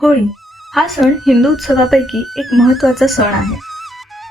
होळी हा सण हिंदू उत्सवापैकी एक महत्त्वाचा सण आहे.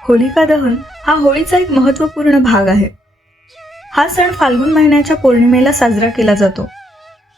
होलिका दहन हा होळीचा एक महत्त्वपूर्ण भाग आहे. हा सण फाल्गुन महिन्याच्या पौर्णिमेला साजरा केला जातो.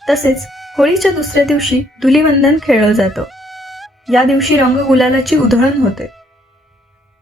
तसेच होळीच्या दुसऱ्या दिवशी धुलीवंदन खेळलं जातं. या दिवशी रंग गुलालाची उधळण होते.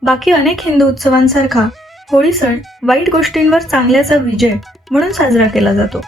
बाकी अनेक हिंदू उत्सवांसारखा होळी सण वाईट गोष्टींवर चांगल्याचा विजय म्हणून साजरा केला जातो.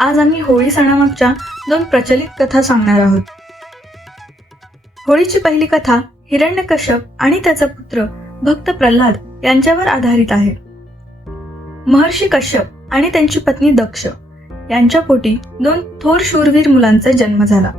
आज आम्ही होळी सणामागच्या दोन प्रचलित कथा सांगणार आहोत. होळीची पहिली कथा हिरण्यकश्यप आणि त्याचा पुत्र भक्त प्रल्हाद यांच्यावर आधारित आहे. महर्षी कश्यप आणि त्यांची पत्नी दक्ष यांच्या पोटी दोन थोर शूरवीर मुलांचा जन्म झाला.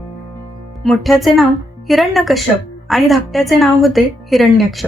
मोठ्याचे नाव हिरण्यकश्यप आणि धाकट्याचे नाव होते हिरण्यक्ष.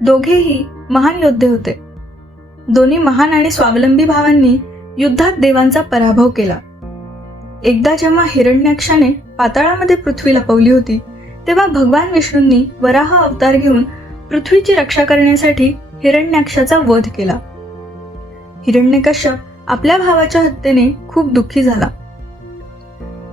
दोघेही महान योद्धे होते. दोन्ही महान आणि स्वावलंबी भावांनी युद्धात देवांचा पराभव केला. एकदा जेव्हा हिरण्याक्षाने पाताळामध्ये पृथ्वी लपवली होती तेव्हा भगवान विष्णूंनी वराह अवतार घेऊन पृथ्वीची रक्षा करण्यासाठी हिरण्याक्षाचा वध केला. हिरण्यकश्यप आपल्या भावाच्या हत्येने खूप दुःखी झाला.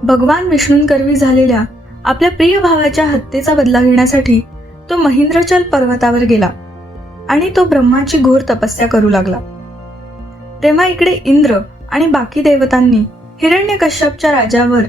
भगवान विष्णूंकरवी झालेल्या आपल्या प्रिय भावाच्या हत्येचा बदला घेण्यासाठी तो महिंद्रचल पर्वतावर गेला आणि तो ब्रह्माची घोर तपस्या करू लागला. तेव्हा इकडे इंद्र आणि बाकी देवतांनी हिरण्यकश्यपच्या राजावर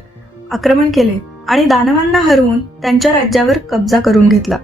आक्रमण केले. आणि दानवांना हरवून त्यांच्या राज्यावर कब्जा करून घेतला.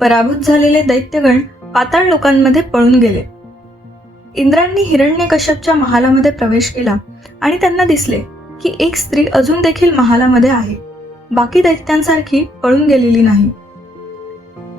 पराभूत झालेले दैत्यगण पाताळ लोकांमध्ये पळून गेले. इंद्रांनी हिरण्यकश्यपच्या महालामध्ये प्रवेश केला आणि त्यांना दिसले की एक स्त्री अजून देखील महालामध्ये आहे. बाकी दैत्यांसारखी पळून गेलेली नाही.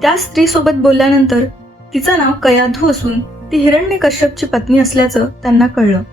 त्या स्त्रीसोबत बोलल्यानंतर तिचं नाव कयाधू असून ती हिरण्यकश्यपची पत्नी असल्याचं त्यांना कळलं.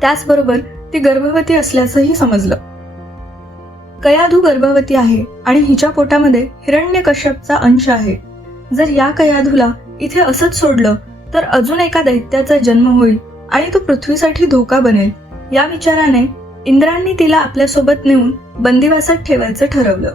त्याचबरोबर ती गर्भवती असल्याचंही समजलं. कयाधू गर्भवती आहे आणि हिच्या पोटामध्ये हिरण्यकश्यपचा अंश आहे. जर या कयाधूला इथे असंच सोडलं तर अजून एका दैत्याचा जन्म होईल आणि तो पृथ्वीसाठी धोका बनेल. या विचाराने इंद्रांनी तिला आपल्यासोबत नेऊन बंदिवासात ठेवायचं ठरवलं.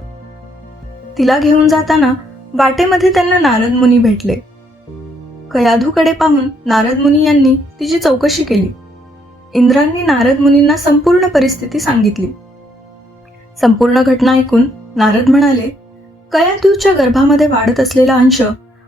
तिला घेऊन जाताना वाटेमध्ये त्यांना नारद मुनी भेटले. कयाधूकडे पाहून नारद मुनी यांनी तिची चौकशी केली. इंद्रांनी नारद मुनींना संपूर्ण परिस्थिती सांगितली. संपूर्ण घटना ऐकून नारद म्हणाले कयाधूच्या गर्भामध्ये वाढत असलेला अंश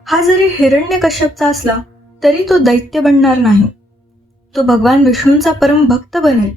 हा जरी हिरण्यकश्यपचा असला तरी तो दैत्य बनणार नाही. तो भगवान विष्णूंचा परम भक्त बनेल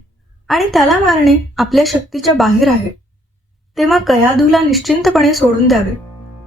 आणि त्याला मारणे आपल्या शक्तीच्या बाहेर आहे. तेव्हा कयाधूला निश्चिंतपणे सोडून द्यावे.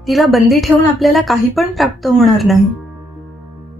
तिला बंदी ठेवून आपल्याला काही पण प्राप्त होणार नाही.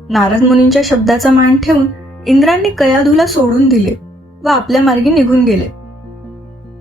नारद मुनींच्या शब्दाचा मान ठेवून इंद्रांनी कयाधूला सोडून दिले व आपल्या मार्गी निघून गेले.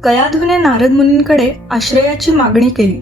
कयाधूने नारद मुनींकडे आश्रयाची मागणी केली.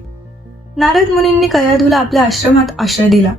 नारद मुनींनी कयाधूला आपल्या आश्रमात आश्रय दिला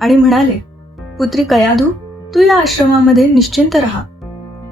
आणि म्हणाले पुत्री कयाधू तू या आश्रमामध्ये निश्चिंत राहा.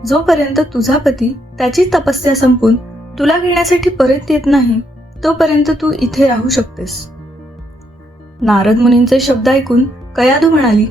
जोपर्यंत तुझा पती त्याची तपस्या संपून तुला घेण्यासाठी परत येत नाही तोपर्यंत तू इथे राहू शकतेस. नारद मुनींचे शब्द ऐकून कयाधू म्हणाली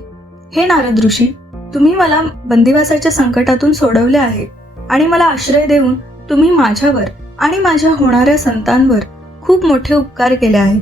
हे नारद ऋषी तुम्ही मला बंदिवासाच्या संकटातून सोडवले आहे आणि मला आश्रय देऊन तुम्ही माझ्यावर आणि माझ्या होणाऱ्या संतांवर खूप मोठे उपकार केले आहेत.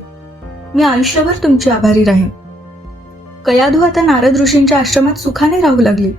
मी आयुष्यभर तुमची आभारी राहीन. कयाधू आता नारद ऋषींच्या आश्रमात सुखाने राहू लागली.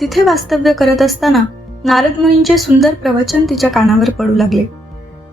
तिथे वास्तव्य करत असताना नारद मुनींचे सुंदर प्रवचन तिच्या कानावर पडू लागले.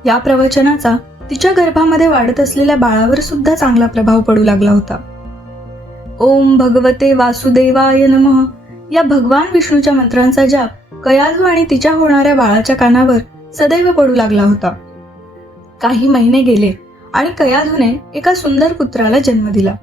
या प्रवचनाचा तिच्या गर्भामध्ये वाढत असलेल्या बाळावर सुद्धा चांगला प्रभाव पडू लागला होता. ओम भगवते वासुदेवाय नमः. या भगवान विष्णूच्या मंत्रांचा जाप कयाधू आणि तिच्या होणाऱ्या बाळाच्या कानावर सदैव पडू लागला होता. काही महिने गेले आणि कयाधूने एका सुंदर पुत्राला जन्म दिला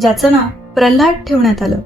ज्याचं नाव प्रल्हाद ठेवण्यात आलं.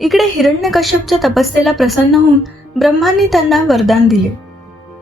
इकडे हिरण्यकश्यपच्या तपस्येला प्रसन्न होऊन ब्रह्मांनी त्यांना वरदान दिले.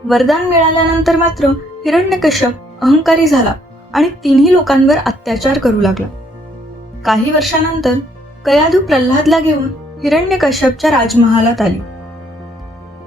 वरदान मिळाल्यानंतर मात्र हिरण्यकश्यप अहंकारी झाला आणि तिन्ही लोकांवर अत्याचार करू लागला. काही वर्षानंतर कयाधू प्रल्हादला घेऊन हिरण्यकश्यपच्या राजमहालात आली.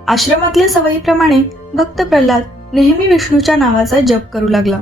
आश्रमातल्या सवयीप्रमाणे भक्त प्रल्हाद नेहमी विष्णूच्या नावाचा जप करू लागला.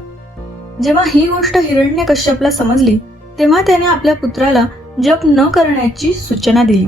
जेव्हा ही गोष्ट हिरण्यकश्यपला समजली तेव्हा त्याने आपल्या पुत्राला जप न करण्याची सूचना दिली.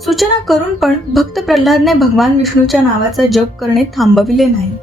सूचना करून पण भक्त प्रल्हादने भगवान विष्णूच्या नावाचा जप करणे थांबविले नाही.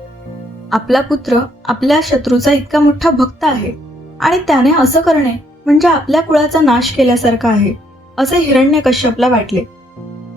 आपला पुत्र आपल्या शत्रूचा इतका मोठा भक्त आहे आणि त्याने असं करणे म्हणजे आपल्या कुळाचा नाश केल्यासारखा आहे असे हिरण्यकश्यपला वाटले.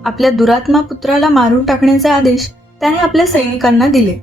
आपल्या दुरात्मा पुत्राला मारून टाकण्याचे आदेश त्याने आपल्या सैनिकांना दिले.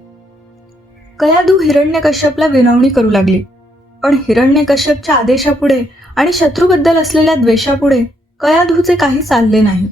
कयाधू हिरण्यकश्यपला विनवणी करू लागली. पण हिरण्यकश्यपच्या आदेशापुढे आणि शत्रूबद्दल असलेल्या द्वेषापुढे कयाधूचे काही चालले नाही.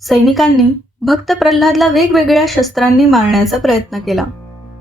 सैनिकांनी भक्त प्रल्हादला वेगवेगळ्या शस्त्रांनी मारण्याचा प्रयत्न केला.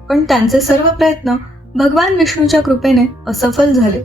पण त्यांचे सर्व प्रयत्न भगवान विष्णूच्या कृपेने असफल झाले.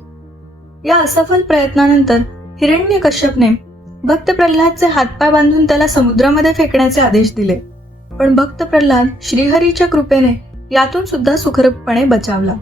या असफल प्रयत्नानंतर हिरण्यकश्यपने भक्त प्रल्हादचे हातपाय बांधून त्याला समुद्रामध्ये फेकण्याचे आदेश दिले. पण भक्त प्रल्हाद श्रीहरीच्या कृपेने यातून सुद्धा सुखरूपपणे बचावला.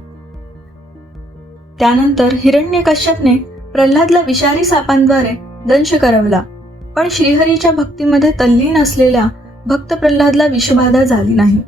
त्यानंतर हिरण्यकश्यपने प्रल्हादला विषारी सापांद्वारे दंश करवला पण श्रीहरीच्या भक्तीमध्ये तल्लीन असलेल्या भक्त प्रल्हादला विषबाधा झाली नाही.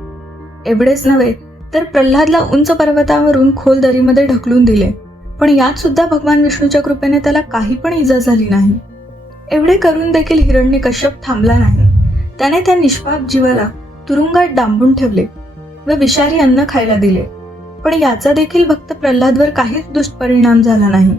एवढेच नव्हे तर प्रल्हादला उंच पर्वतावरून खोल दरीमध्ये ढकलून दिले पण यात सुद्धा भगवान विष्णूच्या कृपेने त्याला काही पण इजा झाली नाही. एवढे करून देखील हिरण्यकश्यप थांबला नाही. त्याने त्या निष्पाप जीवाला तुरुंगात डांबून ठेवले व विषारी अन्न खायला दिले. पण याचा देखील भक्त प्रल्हादवर काहीच दुष्परिणाम झाला नाही.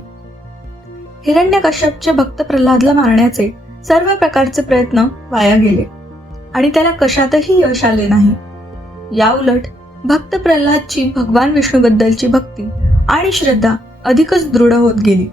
हिरण्यकश्यपचे भक्त प्रल्हादला मारण्याचे सर्व प्रकारचे प्रयत्न वाया गेले आणि त्याला कशातही यश आले नाही. या उलट भक्त प्रल्हादची भगवान विष्णूबद्दलची भक्ती आणि श्रद्धा अधिकच दृढ होत गेली.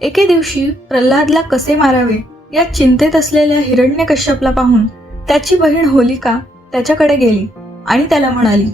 एके दिवशी प्रल्हादला कसे मारावे या चिंतेत असलेल्या हिरण्यकश्यपला पाहून त्याची बहीण होलिका त्याच्याकडे गेली आणि त्याला म्हणाली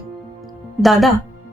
दादा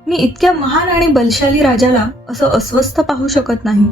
मी इतक्या महान आणि बलशाली राजाला असं अस्वस्थ पाहू शकत नाही.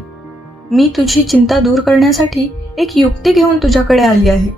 मी तुझी चिंता दूर करण्यासाठी एक युक्ती घेऊन तुझ्याकडे आली आहे.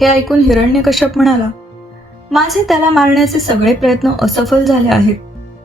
हे ऐकून हिरण्यकश्यप म्हणाला माझे त्याला मारण्याचे सगळे प्रयत्न असफल झाले आहेत.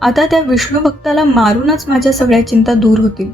आता त्या विष्णू भक्ताला मारूनच माझ्या सगळ्या चिंता दूर होतील.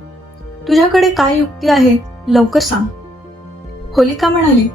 तुझ्याकडे काय युक्ती आहे लवकर सांग. होलिका म्हणाली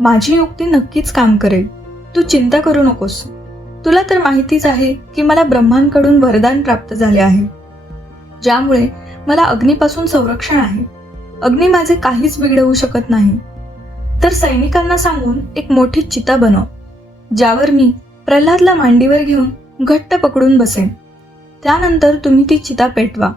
माझी युक्ती नक्कीच काम करेल. तू चिंता करू नकोस. तुला तर माहितीच आहे की मला ब्रह्मांकडून वरदान प्राप्त झाले आहे. ज्यामुळे मला अग्नीपासून संरक्षण आहे. अग्नी माझे काहीच बिघडवू शकत नाही. तर सैनिकांना सांगून एक मोठी चिता बनव ज्यावर मी प्रल्हादला मांडीवर घेऊन घट्ट पकडून बसेन. त्यानंतर तुम्ही ती चिता पेटवा.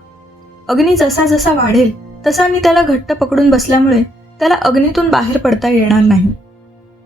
अग्नी जसा जसा वाढेल तसा मी त्याला घट्ट पकडून बसल्यामुळे त्याला अग्नीतून बाहेर पडता येणार नाही.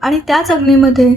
आणि त्याच अग्नीमध्ये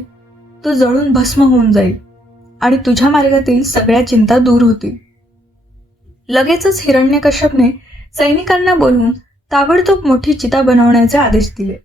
तो जळून भस्म होऊन जाईल आणि तुझ्या मार्गातील सगळ्या चिंता दूर होतील. लगेचच हिरण्यकश्यपने सैनिकांना बोलवून ताबडतोब मोठी चिता बनवण्याचे आदेश दिले.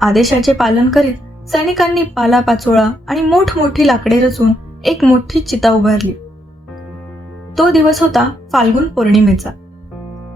आदेशाचे पालन करीत सैनिकांनी पालापाचोळा आणि मोठमोठी लाकडे रचून एक मोठी चिता उभारली. तो दिवस होता फाल्गुन पौर्णिमेचा.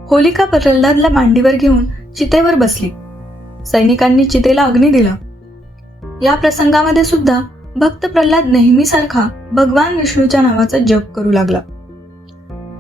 होलिका प्रल्हादला मांडीवर घेऊन चितेवर बसली. सैनिकांनी चितेला अग्नी दिला. या प्रसंगामध्ये सुद्धा भक्त प्रल्हाद नेहमीसारखा भगवान विष्णूच्या नावाचा जप करू लागला.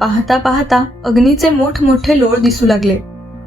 पाहता पाहता अग्नीचे मोठमोठे लोळ दिसू लागले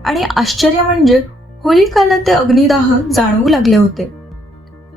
आणि आश्चर्य म्हणजे होलिकाला ते अग्निदाह जाणवू लागले होते.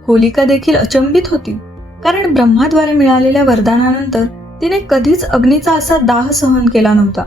होलिका देखील अचंबित होती कारण ब्रह्माद्वारे मिळालेल्या वरदानानंतर तिने कधीच अग्नीचा असा दाह सहन केला नव्हता.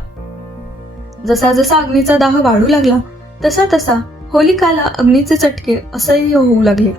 जसा जसा अग्नीचा दाह वाढू लागला तसा तसा होलिकाला अग्नीचे चटके असह्य होऊ लागले.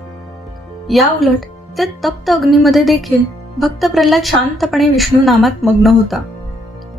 या उलट त्या तप्त अग्नीमध्ये देखील भक्त प्रल्हाद शांतपणे विष्णू नामात मग्न होता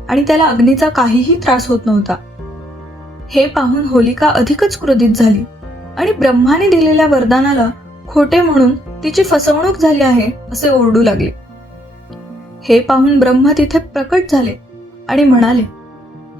आणि त्याला अग्नीचा काहीही त्रास होत नव्हता. हे पाहून होलिका अधिकच क्रोधित झाली आणि ब्रह्माने दिलेल्या वरदानाला खोटे म्हणून तिची फसवणूक झाली आहे असे ओरडू लागले. हे पाहून ब्रह्म तिथे प्रकट झाले आणि म्हणाले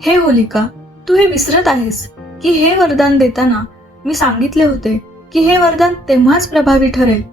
हे होलिका तू हे विसरत आहेस. की हे वरदान देताना मी सांगितले होते की हे वरदान तेव्हाच प्रभावी ठरेल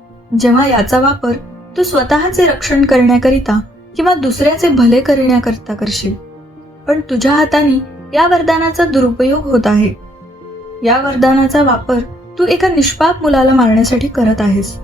जेव्हा याचा वापर तू स्वतःचे रक्षण करण्याकरिता किंवा दुसऱ्याचे भले करण्याकरिता करशील. पण तुझ्या हाताने या वरदानाचा दुरुपयोग होत आहे. या वरदानाचा वापर तू एका निष्पाप मुलाला मारण्यासाठी करत आहेस.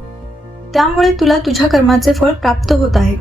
त्यामुळे तुला तुझ्या कर्माचे फळ प्राप्त होत आहे.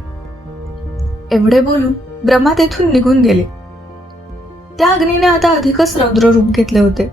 एवढे बोलून ब्रह्मा तेथून निघून गेले. त्या अग्नीने आता अधिकच रौद्र रूप घेतले होते.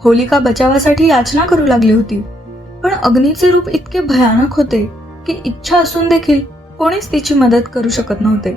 होलिका बचावासाठी याचना करू लागली होती. पण अग्नीचे रूप इतके भयानक होते की इच्छा असून देखील कोणीच तिची मदत करू शकत नव्हते.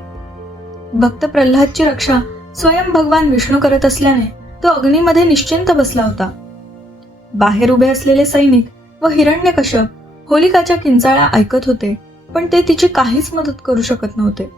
भक्त प्रल्हादची रक्षा स्वयं भगवान विष्णू करत असल्याने तो अग्नीमध्ये निश्चिंत बसला होता. बाहेर उभे असलेले सैनिक व हिरण्यकश्यप होलिकाच्या किंचाळ्या ऐकत होते पण ते तिची काहीच मदत करू शकत नव्हते.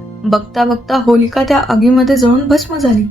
बघता बघता होलिका त्या आगीमध्ये जळून भस्म झाली.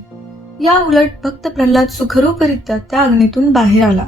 या उलट भक्त प्रल्हाद सुखरूपरित्या त्या अग्नीतून बाहेर आला.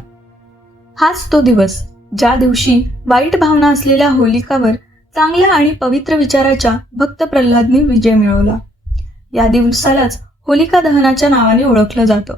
हाच तो दिवस ज्या दिवशी वाईट भावना असलेल्या होलिकावर चांगल्या आणि पवित्र विचाराच्या भक्त प्रल्हादने विजय मिळवला. या दिवसालाच होलिका दहनाच्या नावाने ओळखलं जातं.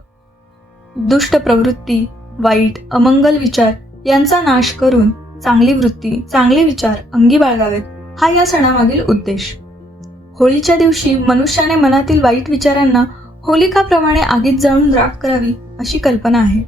दुष्ट प्रवृत्ती वाईट अमंगल विचार यांचा नाश करून चांगली वृत्ती चांगले विचार अंगी बाळगावेत हा या सणामागील उद्देश. होळीच्या दिवशी मनुष्याने मनातील वाईट विचारांना होलिकाप्रमाणे आगीत जाळून राख करावी अशी कल्पना आहे.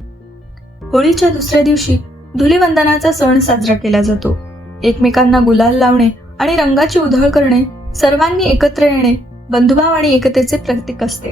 होळीच्या दुसऱ्या दिवशी धुलीवंदनाचा सण साजरा केला जातो. एकमेकांना गुलाल लावणे आणि रंगाची उधळ करणे सर्वांनी एकत्र येणे बंधुभाव आणि एकतेचे प्रतीक असते.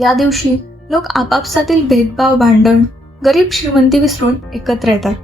या दिवशी लोक आपापसातील भेदभाव भांडण गरीब श्रीमंती विसरून एकत्र येतात.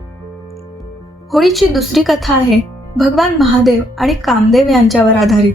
होळीची दुसरी कथा आहे भगवान महादेव आणि कामदेव यांच्यावर आधारित.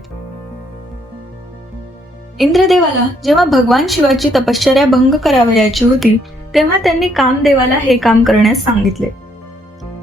इंद्रदेवाला जेव्हा भगवान शिवाची तपश्चर्या भंग करावयाची होती तेव्हा त्यांनी कामदेवाला हे काम करण्यास सांगितले.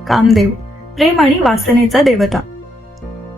कामदेव प्रेम आणि वासनेचा देवता.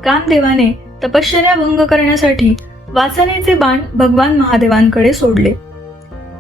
कामदेवाने तपश्चर्या भंग करण्यासाठी वासनेचे बाण भगवान महादेवांकडे सोडले.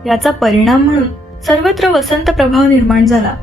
याचा परिणाम म्हणून सर्वत्र वसंत प्रभाव निर्माण झाला.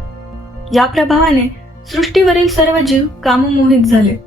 या प्रभावाने सृष्टीवरील सर्व जीव काममोहित झाले.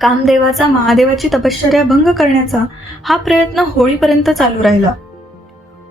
कामदेवाचा महादेवाची तपश्चर्या भंग करण्याचा हा प्रयत्न होळीपर्यंत चालू राहिला.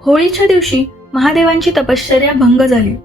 होळीच्या दिवशी महादेवांची तपश्चर्या भंग झाली.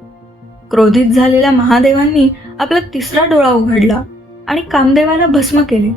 क्रोधित झालेल्या महादेवांनी आपला तिसरा डोळा उघडला आणि कामदेवाला भस्म केले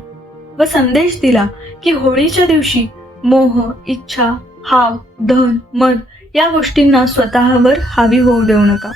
व संदेश दिला की होळीच्या दिवशी मोह इच्छा हाव धन मद या गोष्टींना स्वतःवर हावी होऊ देऊ नका.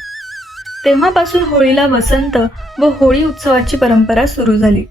तेव्हापासून होळीला वसंत व होळी उत्सवाची परंपरा सुरू झाली.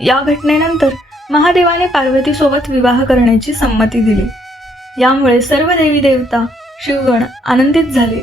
या घटनेनंतर महादेवाने पार्वतीसोबत विवाह करण्याची संमती दिली. यामुळे सर्व देवी देवता शिवगण आनंदित झाले.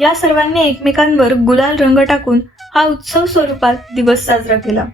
या सर्वांनी एकमेकांवर गुलाल रंग टाकून हा उत्सव स्वरूपात दिवस साजरा केला.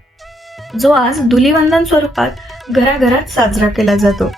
जो आज धुलीवंदन स्वरूपात घराघरात साजरा केला जातो.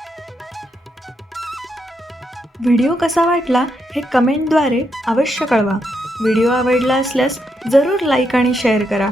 व्हिडिओ कसा वाटला हे कमेंटद्वारे अवश्य कळवा. व्हिडिओ आवडला असल्यास जरूर लाईक आणि शेअर करा.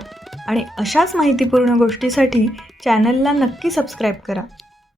आणि अशाच माहितीपूर्ण गोष्टीसाठी चॅनलला नक्की सबस्क्राईब करा.